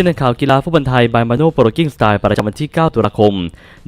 ที่ในข่าวกีฬาฟุตบอลไทยบายมาโนโปรกิ้งสไตล์ประจำวันที่ 9 ตุลาคม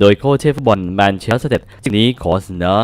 โดยโค้ชเชฟฟุตบอลแมนเชสเตอร์สิ่งนี้ขอเสนอ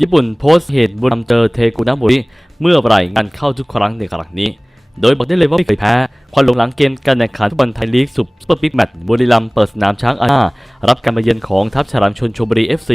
ญี่ปุ่นโพสต์เหตุบุรีรัมเจอเทกุนาบุริเมื่อไหร่งานเข้าทุกครั้งในครั้งนี้ โดยบอกได้เลยว่าไม่เคยแพ้ควันหลงหลังเกมการแข่งขันฟุตบอลไทยลีกซุปเปอร์บิ๊กแมตช์บุรีรัมย์เปิดสนามช้างอาณารับการมาเยือนของทัพฉลามชนชลบุรี FC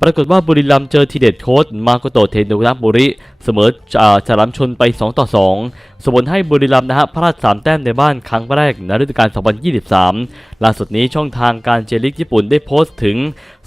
ปรากฏว่าบุรีรัมย์เจอทีเด็ดโค้ชมาโกโตเทนุระบุริ เสมออ่าฉลามชนไป 2 ต่อ 2สมผลให้บุรีรัมย์นะฮะพลาด 3 แต้มในบ้านครั้งแรกในฤดูกาล 2023 ล่าสุดนี้ช่องทางการเจลิกญี่ปุ่นได้โพสต์ถึง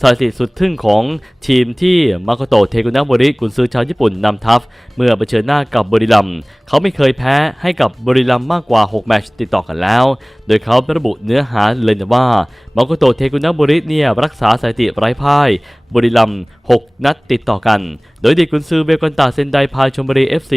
สถิติสุดทึ่งของทีมที่มาโกโตะเทกุนะบุริกุนซือชาวญี่ปุ่นนำทัพ เมื่อเผชิญหน้ากับบุรีรัมย์เขาไม่เคยแพ้ให้กับบุรีรัมย์มากกว่า 6 แมตช์ติดต่อกันแล้ว โดยเขาระบุเนื้อหาเลยนะว่ามาโกโตเทกุนะบุริเนี่ยรักษาสถิติไร้พ่าย บุรีรัมย์6นัดติดต่อกัน โดยด็กกุนซือเบลกอนตาเซนไดพาชมบุรี FC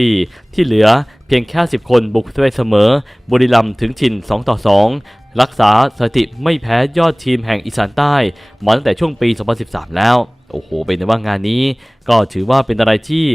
ที่เหลือเพียงแค่ 10 คนบุกไปเสมอ บุรีรัมย์ถึงชิน2ต่อ2 รักษาสถิติไม่แพ้ยอดทีมแห่งอีสานใต้มาตั้งแต่ช่วงปี 2013 แล้ว โอ้โห เป็นแต่ว่างานนี้ ก็ถือว่าเป็นอะไรที่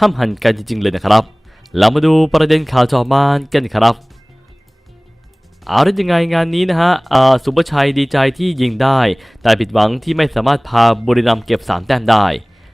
ห้ามหันกันจริงๆเลยนะครับเรามาดูประเด็นข่าวจอมานกันครับ เอาได้ยังไงงานนี้นะฮะอ่าสุภชัยดีใจที่ยิงได้ แต่ผิดหวังที่ไม่สามารถพาบุรีรัมย์เก็บ 3 แต้มได้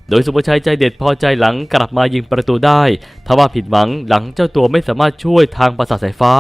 โดยสุภชัยใจเด็ดพอใจหลังกลับมายิงประตูได้ทว่าผิดหวังหลังเจ้าตัวไม่สามารถช่วยทางประสาทสายฟ้า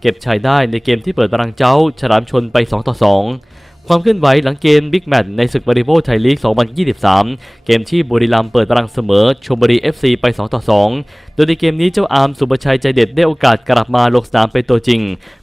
เก็บชัยได้ในเกมที่เปิดบรังเจ้า ฉลามชนไป 2 ต่อ 2ความเคลื่อนไหวหลังเกมบิ๊กแมตช์ในศึกบริโภคไทยลีก 2023 เกมที่บุรีรัมย์เปิดบรังเสมอชมบุรี FC ไป 2 ต่อ 2 โดยในเกมนี้เจ้าอาร์มสุภชัยใจเด็ดได้โอกาสกลับมาลงสนามเป็นตัวจริง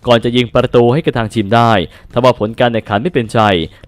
ก่อนจะยิงประตูให้กับทางทีมได้ทว่าผลการแข่งขันไม่เป็นใจ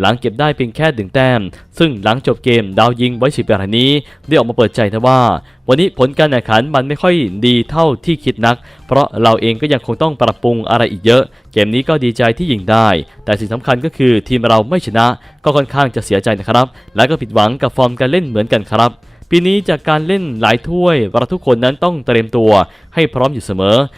หลังเก็บได้เพียงแค่ดึงแต้ม ซึ่งหลังจบเกมดาวยิงไว้สิบรายนี้ได้ออกมาเปิดใจนะว่า วันนี้ผลการแข่งขันมันไม่ค่อยดีเท่าที่คิดนัก เพราะเราเองก็ยังคงต้องปรับปรุงอะไรอีกเยอะ เกมนี้ก็ดีใจที่ยิงได้ แต่สิ่งสำคัญก็คือทีมเราไม่ชนะ ก็ค่อนข้างจะเสียใจนะครับ และก็ผิดหวังกับฟอร์มการเล่นเหมือนกันครับ ปีนี้จากการเล่นหลายถ้วยเราทุกคนนั้นต้องเตรียมตัวให้พร้อมอยู่เสมอ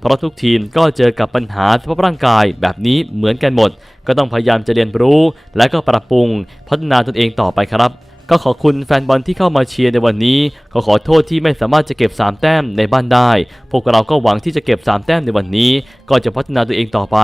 เพราะทุกทีมก็เจอกับปัญหาสภาพร่างกายแบบนี้เหมือนกันหมด ก็ต้องพยายามจะเรียนรู้ และก็ปรับปรุงพัฒนาตนเองต่อไปครับก็ขอบคุณแฟนบอลที่เข้ามาเชียร์ในวันนี้ก็ขอโทษที่ไม่สามารถจะเก็บ 3 แต้มในบ้านได้ พวกเราก็หวังที่จะเก็บ 3 แต้มในวันนี้ ก็จะพัฒนาตัวเองต่อไป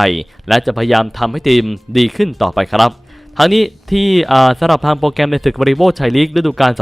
และจะพยายามทำให้ทีมดีขึ้นต่อไปครับ ทั้งนี้ที่สำหรับทางโปรแกรมในศึกบริโภคชัยลีกฤดูกาล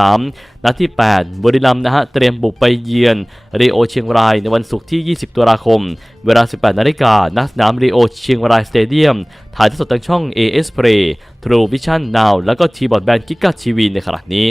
2023 นัดที่ 8 บุรีรัมย์นะฮะเตรียมบุกไปเยือนรีโอเชียงรายในวันศุกร์ที่ 20 ตุลาคม เวลา 18 นาฬิกาณสนามรีโอเชียงรายสเตเดียม ถ่ายทอดสดทางช่อง AS Play True Vision Now แล้วก็ทีบอร์ดแบนกิกาทีวีในขณะนี้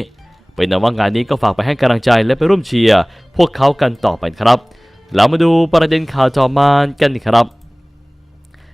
เป็นนว่างานนี้ก็ฝากไปให้กำลังใจและไปร่วมเชียร์พวกเขากันต่อไปครับ เรามาดูประเด็นข่าวจอมานกันครับ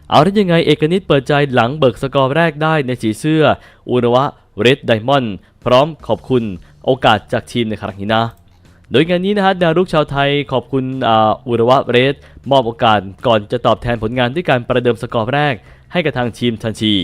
เอาได้ยังไงเอกนิตเปิดใจหลังเบิกสกอร์แรกได้ในสีเสื้ออุนวะเรดไดมอนด์พร้อมขอบคุณโอกาสจากทีมในครั้งนี้นะ โดยงานนี้นะฮะดาวรุ่งชาวไทยขอบคุณอ่าอุรวะเรดมอบโอกาสก่อนจะตอบแทนผลงานด้วยการประเดิมสกอร์แรกให้กับทางทีมทันที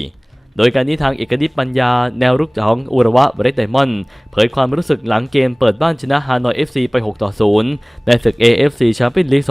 โดยการนี้ทางเอกนิตปัญญาแนวรุกของอุรวะเบรดไดมอนด์เผยความรู้สึกหลังเกมเปิดบ้านชนะฮานอย FC ไป 6 ต่อ 0 ในศึก AFC แชมเปี้ยนลีก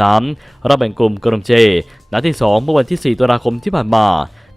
2023รอบแบ่งกลุ่มกลุ่มเจ นัดที่ 2 เมื่อวันที่ 4 ตุลาคมที่ผ่านมา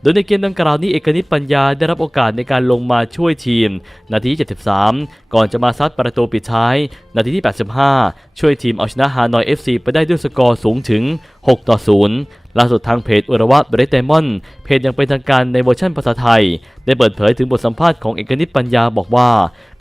ดยในเกมดังกล่าวนี้เอกนิตปัญญาได้รับโอกาสในการลงมาช่วยทีม นาทีที่73 ก่อนจะมาซัดประตูปิดท้าย นาทีที่ 85 ช่วยทีมเอาชนะฮานอย FC ไปได้ด้วยสกอร์สูงถึง 6 ต่อ 0ล่าสุดทางเพจอุรวะเบรดเตมอน เพจยังเป็นทางการในเวอร์ชันภาษาไทย ได้เปิดเผยถึงบทสัมภาษณ์ของเอกนิตปัญญาบอกว่า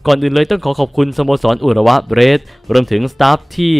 ก่อนอื่นเลยต้องขอขอบคุณสโมสรอุระวะเบรดรวมถึงสตาฟที่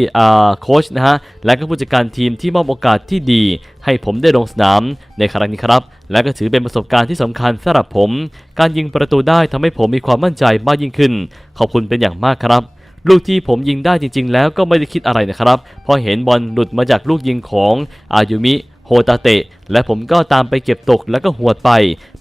โค้ชนะฮะ และก็ผู้จัดการทีมที่มอบโอกาสที่ดี ให้ผมได้ลงสนามในครั้งนี้ครับ และก็ถือเป็นประสบการณ์ที่สำคัญสำหรับผม การยิงประตูได้ทำให้ผมมีความมั่นใจมากยิ่งขึ้น ขอบคุณเป็นอย่างมากครับลูกที่ผมยิงได้จริง ๆ แล้วก็ไม่ได้คิดอะไรนะครับ เพราะเห็นบอลหลุดมาจากลูกยิงของอายุมิ โฮตาเตะ และผมก็ตามไปเก็บตกแล้วก็หวดไป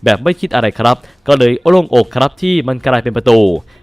แบบไม่คิดอะไรครับ ก็เลยโล่งอกครับที่มันกลายเป็นประตู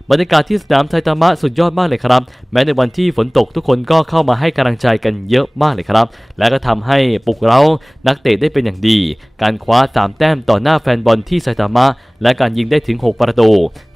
บรรยากาศที่สนามไทตามะสุดยอดมากเลยครับ แม้ในวันที่ฝนตกทุกคนก็เข้ามาให้กำลังใจกันเยอะมากเลยครับ และก็ทำให้ปลุกเรานักเตะได้เป็นอย่างดี การคว้า 3 แต้มต่อหน้าแฟนบอลที่ไซตามะ และการยิงได้ถึง 6 ประตู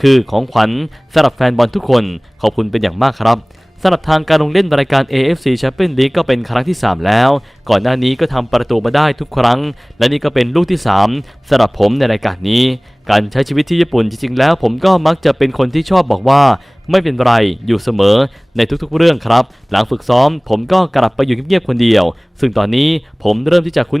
คือของขวัญสำหรับแฟนบอลทุกคน ขอบคุณเป็นอย่างมากครับ สำหรับทางการลงเล่นรายการ AFC Champions League ก็เป็นครั้งที่ 3 แล้ว ก่อนหน้านี้ก็ทำประตูมาได้ทุกครั้ง และนี่ก็เป็นลูกที่ 3สำหรับผมในรายการนี้ การใช้ชีวิตที่ญี่ปุ่นจริงๆ แล้วผมก็มักจะเป็นคนที่ชอบบอกว่า ไม่เป็นไรอยู่เสมอในทุกๆเรื่องครับ หลังฝึกซ้อม ผมก็กลับไปอยู่เงียบๆคนเดียว ซึ่งตอนนี้ผมเริ่มที่จะคุ้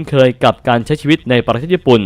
นเคยกับการใช้ชีวิตในประเทศญี่ปุ่น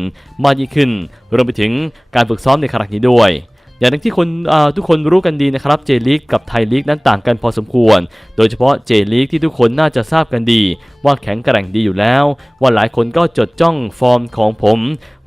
มากยิ่งขึ้นรวมไปถึงการฝึกซ้อมในครั้งนี้ด้วย อย่างที่คนทุกคนรู้กันดีนะครับเจลีกกับไทยลีกนั้นต่างกันพอสมควร โดยเฉพาะเจลีกที่ทุกคนน่าจะทราบกันดี ว่าแข็งแกร่งดีอยู่แล้ว ว่าหลายคนก็จดจ้องฟอร์มของผม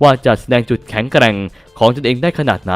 ว่าจะแสดงจุดแข็งแกร่งของตนเองได้ขนาดไหน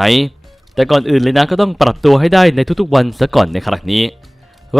แต่ก่อนอื่นเลยนะก็ต้องปรับตัวให้ได้ในทุกๆวันซะก่อนในครั้งนี้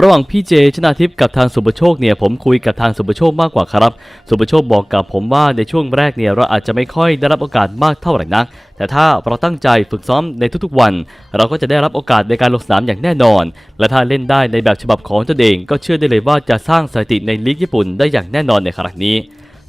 ระหว่างพี่เจชนาทิพย์กับทางสุประโชคเนี่ยผมคุยกับทางสุประโชคมากกว่าครับ สุประโชคบอกกับผมว่าในช่วงแรกเนี่ยเราอาจจะไม่ค่อยได้รับโอกาสมากเท่าไหร่นัก แต่ถ้าเราตั้งใจฝึกซ้อมในทุกๆวัน เราก็จะได้รับโอกาสในการลงสนามอย่างแน่นอน และถ้าเล่นได้ในแบบฉบับของตนเอง ก็เชื่อได้เลยว่าจะสร้างสถิติในลีกญี่ปุ่นได้อย่างแน่นอนในครั้งนี้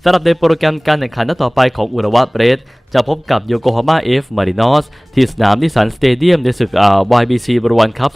สำหรับในโปรแกรมการแข่งขันนัดต่อไปของอุระวะเบรสจะพบกับโยโกฮาม่าเอฟมารินอสที่สนามนิสันสเตเดียมในศึกอ่า YBC บรวันคัพ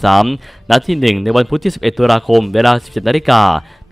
2023 นัดที่ 1 ในวันพุธที่ 11 ตุลาคม เวลา 17นาฬิกา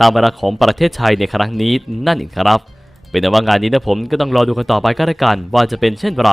ตามเวลาของประเทศไทยในครั้งนี้นั่นเองครับ เป็นแต่ว่างานนี้นะผมก็ต้องรอดูกันต่อไปก็แล้วกันว่าจะเป็นเช่นไร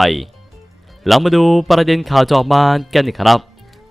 เรามาดูประเด็นข่าวจอมากันอีกครับ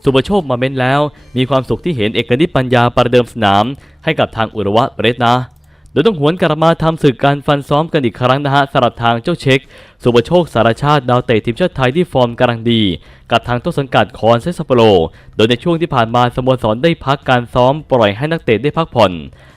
สุประโชคมาเม้นแล้ว มีความสุขที่เห็นเอกนิตปัญญาประเดิมสนาม ให้กับทางอุระวะเบรสนะ โดยต้องหวนกลับมาทำศึกการฟันซ้อมกันอีกครั้งนะฮะสำหรับทางเจ้าเช็ค สุปโชคสารชาติดาวเตะทีมชาติไทยที่ฟอร์มกำลังดี กับทางต้นสังกัดคอนเซสโปโรโดยในช่วงที่ผ่านมาสโมสรได้พักการซ้อมปล่อยให้นักเตะได้พักผ่อน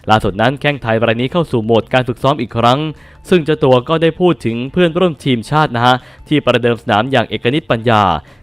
ล่าสุดนั้นแข้งไทยรายนี้เข้าสู่โหมดการฝึกซ้อมอีกครั้ง ซึ่งเจ้าตัวก็ได้พูดถึงเพื่อนร่วมทีมชาตินะฮะที่ประเดิมสนามอย่างเอกนิตปัญญา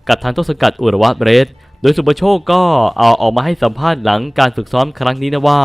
กับทางต้นสังกัดอุระวะเบรสโดยสุปโชคก็เอาออกมาให้สัมภาษณ์หลังการฝึกซ้อมครั้งนี้นะว่า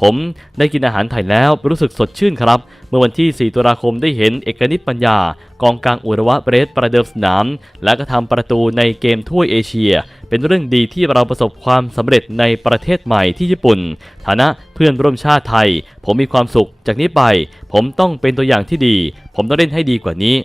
ผมได้กินอาหารไทยแล้วรู้สึกสดชื่นครับ เมื่อวันที่ 4 ตุลาคมได้เห็นเอกนิตปัญญา กองกลางอุระวะเบรสประเดิมสนาม และก็ทำประตูในเกมถ้วยเอเชีย เป็นเรื่องดีที่เราประสบความสำเร็จในประเทศใหม่ที่ญี่ปุ่น ฐานะเพื่อนร่วมชาติไทย ผมมีความสุขจากนี้ไป ผมต้องเป็นตัวอย่างที่ดี ผมต้องเล่นให้ดีกว่านี้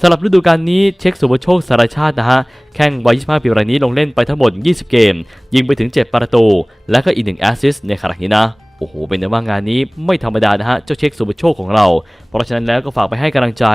สำหรับฤดูกาลนี้เช็คสุภโชคสารชาตินะฮะ แข่งวัย25ปีรายนี้ลงเล่นไปทั้งหมด 20 เกม ยิงไปถึง 7 ประตู และก็อีกหนึ่งแอสซิสต์ในครั้งนี้นะ อ้โหเป็นแต่ว่างานนี้ไม่ธรรมดานะฮะเจ้าเช็คสุภโชคของเรา เพราะฉะนั้นแล้วก็ฝากไปให้กำลังใจ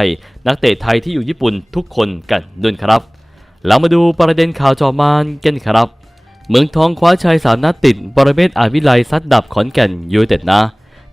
นักเตะไทยที่อยู่ญี่ปุ่นทุกคนกันด้วยครับแล้วมาดูประเด็นข่าวจอมานกันครับ เมืองทองคว้าชัยสามนัดติดปรเมศอาวิไลซัดดับขอนแก่นยูเต็ดนะ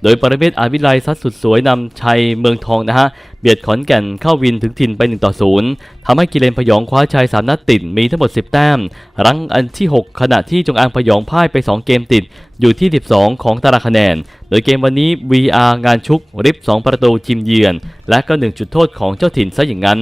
โดยปรเมศอาวิไลซัดสุดสวยนำชัยเมืองทองนะฮะ เบียดขอนแก่นเข้าวินถึงถิ่นไป1ต่อ0ทำให้กิเลนพยองคว้าชัย3นัดติดมีทั้งหมด 10 แต้ม รั้งอันที่ 6 ขณะที่จงอางพยองพ่ายไป 2 เกมติด อยู่ที่ 12 ของตารางคะแนน โดยเกมวันนี้ VR งานชุกริบ 2 ประตูทีมเยือน และก็ 1 จุดโทษของเจ้าถิ่นซะอย่างนั้น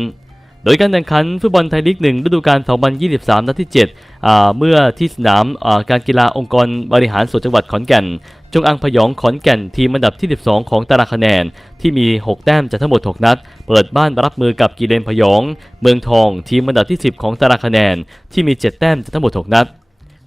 โดยการแข่งขันฟุตบอลไทยลีกหนึ่งฤดูกาล 2023 นัดที่ 7 เมื่อที่สนามการกีฬาองค์กรบริหารส่วนจังหวัดขอนแก่น จงอังพยองขอนแก่นทีมอันดับที่ 12 ของตารางคะแนน ที่มี 6 แต้มจากทั้งหมด 6 นัด เปิดบ้านรับมือกับกีเลนพยอง เมืองทองทีมอันดับที่ 10 ของตารางคะแนน ที่มี 7 แต้มจากทั้งหมด 6 นัด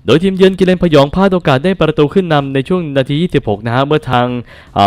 โดยทีมเยือนกิเลนพยองพลาดโอกาสได้ประตูขึ้นนำในช่วงนาที 26 นะฮะ เมื่อทาง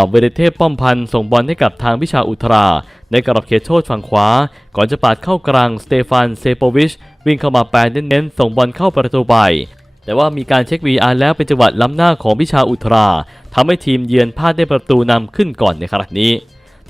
เวเดเทพป้อมพันธ์ส่งบอลให้กับทางวิชาอุตรา ในกรอบเขตโทษฝั่งขวา ก่อนจะปาดเข้ากลางสเตฟานเซโปวิช วิ่งเข้ามาแปรเน้นๆ ส่งบอลเข้าประตูไป แต่ว่ามีการเช็ค VR แล้วเป็นจังหวะล้ำหน้าของวิชาอุตราทำให้ทีมเยือนพลาดได้ประตูนำขึ้นก่อนในครั้งนี้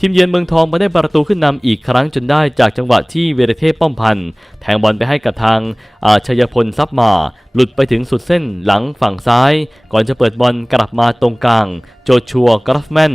ทีมเยือนเมืองทองมาได้ประตูขึ้นนำอีกครั้งจนได้จากจังหวะที่เวเรเทพป้อมพันธ์แทงบอลไปให้กับทางอาชัยพลซับมา หลุดไปถึงสุดเส้นหลังฝั่งซ้าย ก่อนจะเปิดบอลกลับมาตรงกลาง โจชัวกราฟแมน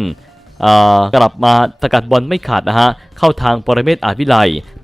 กลับมาสกัดบอลไม่ขาดนะฮะ เข้าทางปรเมศอาจวิไล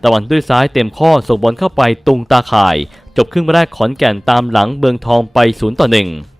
ตะวันด้วยซ้ายเต็มข้อส่งบอลเข้าไปตรงตาข่าย จบครึ่งแรกขอนแก่นตามหลังเมืองทองไป0ต่อ1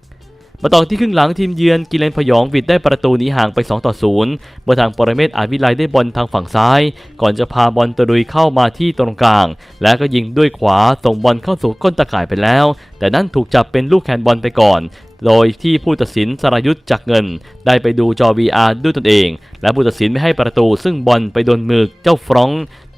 มาต่อที่ครึ่งหลังทีมเยือนกิเลนพยองวิดได้ประตูหนีห่างไป 2 ต่อ 0 เมื่อทางปรเมศอาจวิไลได้บอลทางฝั่งซ้าย ก่อนจะพาบอลตะลุยเข้ามาที่ตรงกลาง และก็ยิงด้วยขวาส่งบอลเข้าสู่ก้นตะข่ายไปแล้ว แต่นั่นถูกจับเป็นลูกแฮนบอลไปก่อนโดยที่ผู้ตัดสินสรายุทธ์จักเงิน ได้ไปดูจอ VR ด้วยตนเอง และผู้ตัดสินไม่ให้ประตู ซึ่งบอลไปโดนมือเจ้าฟรอง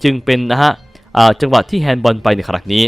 จึงเป็นนะฮะจังหวะที่แฮนด์บอลไปในครั้งนี้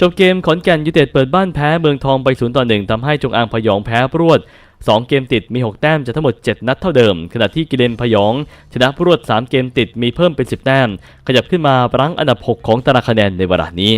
จบเกมขอนแก่นยูเต็ดเปิดบ้านแพ้เมืองทองไป0ต่อ1ทำให้จงอางพยองแพ้รวด 2 เกมติดมี 6 แต้มจากทั้งหมด 7 นัดเท่าเดิม ขณะที่กิเลนพยอง ชนะรวด 3 เกมติดมีเพิ่มเป็น 10 แต้ม ขยับขึ้นมารั้งอันดับ 6 ของตารางคะแนนในเวลานี้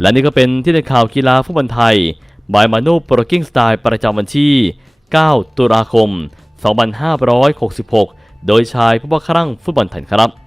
และนี่ก็เป็นที่ในข่าวกีฬาฟุตบอลไทยบายมาโนโปรกิ้งสไตล์ประจำวันที่ 9 ตุลาคม 2566 โดยชายผู้ว่าครั่งฟุตบอลไทยครับ